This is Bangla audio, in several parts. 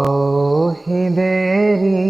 তৌহিদেরি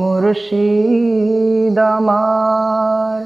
মুর্শিদ আমার।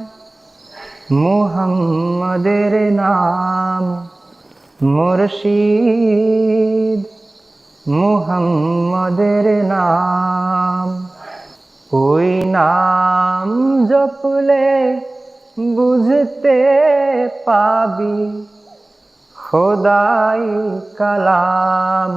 মুহাম্মদের নাম মুর্শিদ। মুহাম্মদের নাম ওই নাম জপলে বুঝতে পাবি। খোদাই কালাম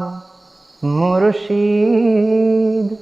মুর্শিদ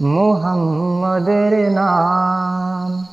মুহাম্মদের নাম।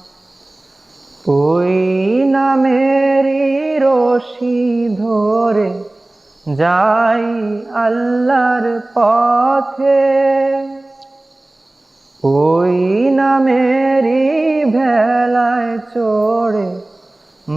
ওই নামেরই রশি ধরে যাই আল্লাহর পথে। ওই নামেরই ভেলায় চড়ে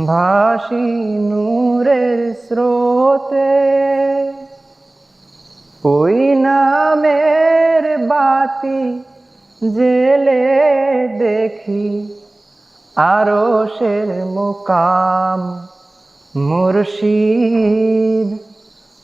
ভাসি নূরের স্রোতে। জেলে দেখি আরও শের মুকাম মুর্শিদ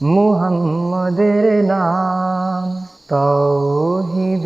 মুহাম্মদের নাম। তৌহিদেরি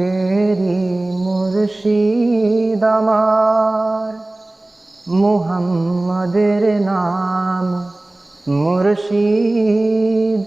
মুর্শিদ আমার। মুহাম্মদের নাম মুর্শিদ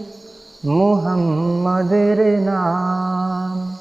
মুহাম্মদের নাম।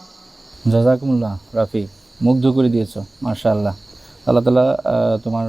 জাজাকুমুল্লাহ, রাফি, মুগ্ধ করে দিয়েছ মার্শাল্লাহ আল্লাহ তালা তোমার,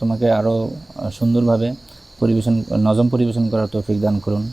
তোমাকে আরও সুন্দরভাবে পরিবেশন, নজম পরিবেশন করার তৌফিক দান করুন।